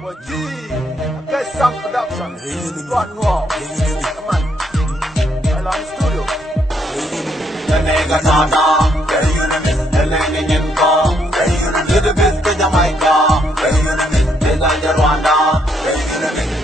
Boy G, best sound production. One more. Come on. Well, on studio. The nigga tata, very unanimous. The lady in ko, very unanimous. The best to Jamaica, very unanimous. The Niger Rwanda.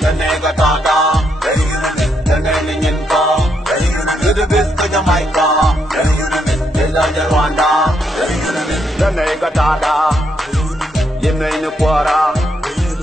The nigga tata, very unanimous. The lady in ko, very unanimous. The best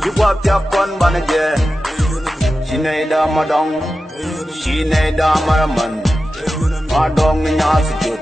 You wap ya kon banaje. She nay da madong. She nay da maraman. Madong ni nyasi jut.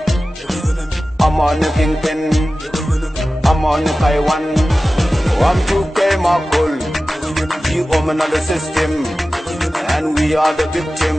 I'm on the kingpin. I'm on the Taiwan. I'm 2K Makul. You own another system. And we are the victim.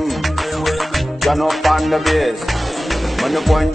Jan up on the base. When the point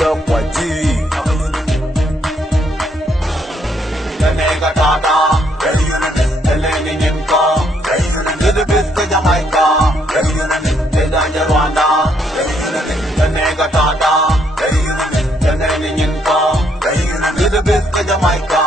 best to Jamaica,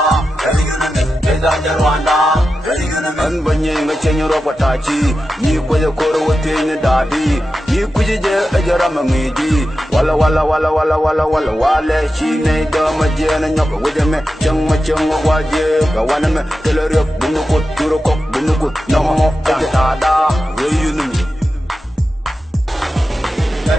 Rwanda, wala wala wala wala wala wala chang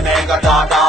me tata,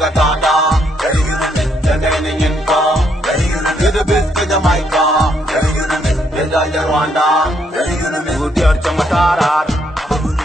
Gatana, Dari Unit, the Ghanaian car, Dari Unit, the Best in Jamaica, Dari Unit, the Dada Rwanda, Dari Unit, who dear Chamatara,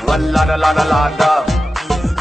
Wallada Lada Lada,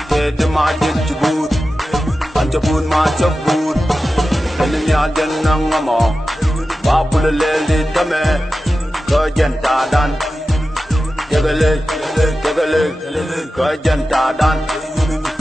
Ted Majid Chibut, Antabun Machabut, Elenia Denangama, Babula Lady Dame, Kajenta Dan, Jagale, Jagale, Kajenta Dan.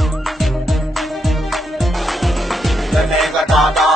nada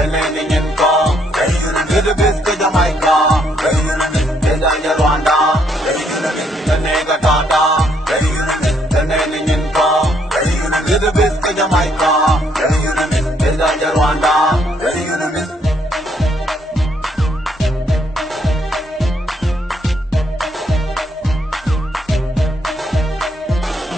Remaining in calm Little bit to Jamaica Tanzania, Rwanda Tanega, Tata Remaining in calm Little bit to Jamaica